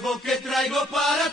nuevo que traigo para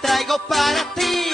traigo para ti.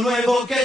nuevo que